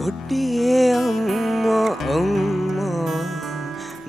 පොඩ්ඩියේ අම්මා අම්මා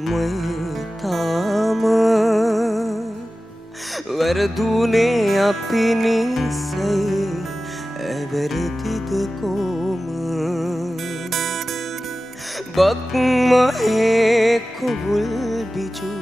මයි තාම. වැරදුනේ අපි නිසයි ඇවැරදිද කෝම බක්මහේ කුබුල් බිජු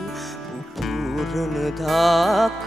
පුපුරනදාක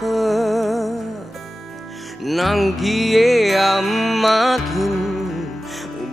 නංගියේ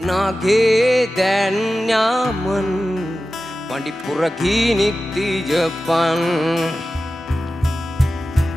නගේ දැන්යාමන් පඩිපුරගීනිත්ති ජපන්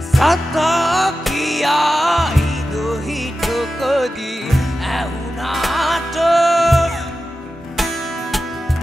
සතා කියා ඉදුහිටකදී ඇවුනාට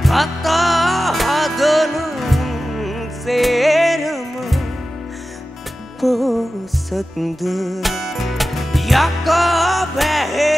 කතා හදනුන් සේරම පෝසත්ද. යකා බැහෙන්නට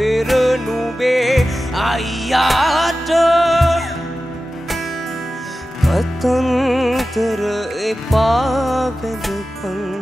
පෙරනුබේ අයියාට කතන්තර එපා වැඳපන්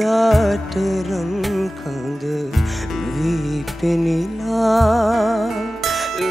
නැතිදාටරන් කඳ වීපෙනිලා.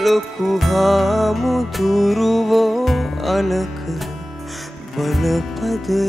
ලොකු හාමුදුරුවෝ අනක බනපදයුවා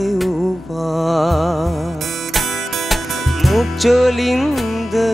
මුච්චොලින්දගේ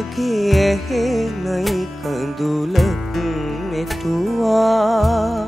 ඇහෙනයි කඳුලක් නැතුවා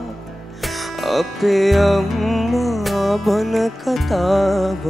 අපේ අම්මා බන කතාව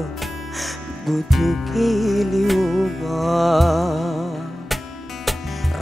බුදු කෙලිව්වා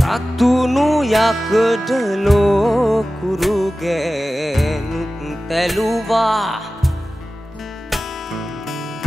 රත්තුුණු යකඩ ලෝකුරු ගෑනුත් තැලුවා.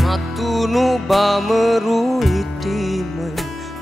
මත්තුුණු බමරු හිටීම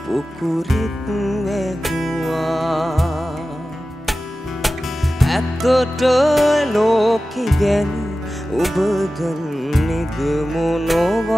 පුකුරිත් වැැහුවා. ඇත්තට ලෝකෙ ගැන උබදන්නෙද මොනොවා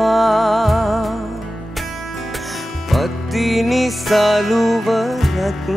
පත්තිනි සලුවරත්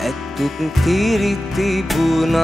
ඇත්තුත් තිරිතිබුණා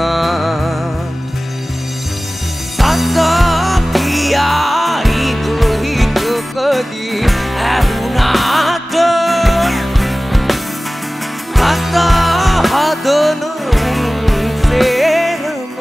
සතා පියා ඉදුහිටකදී ඇහුනාට කතා හදනුන් සේරම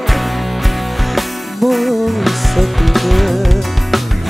බෝසතුද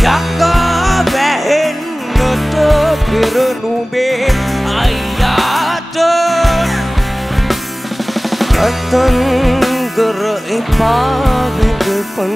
යකා වැහෙන්නට පෙරනුබේ අයියාට කතන්දර එපාවෙදපන්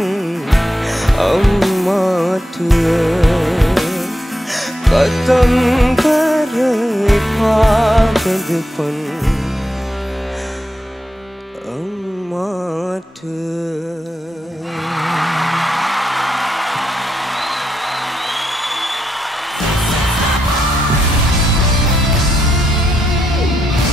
අම්මාට කතන්දර එපාවෙදපන් අම්මාට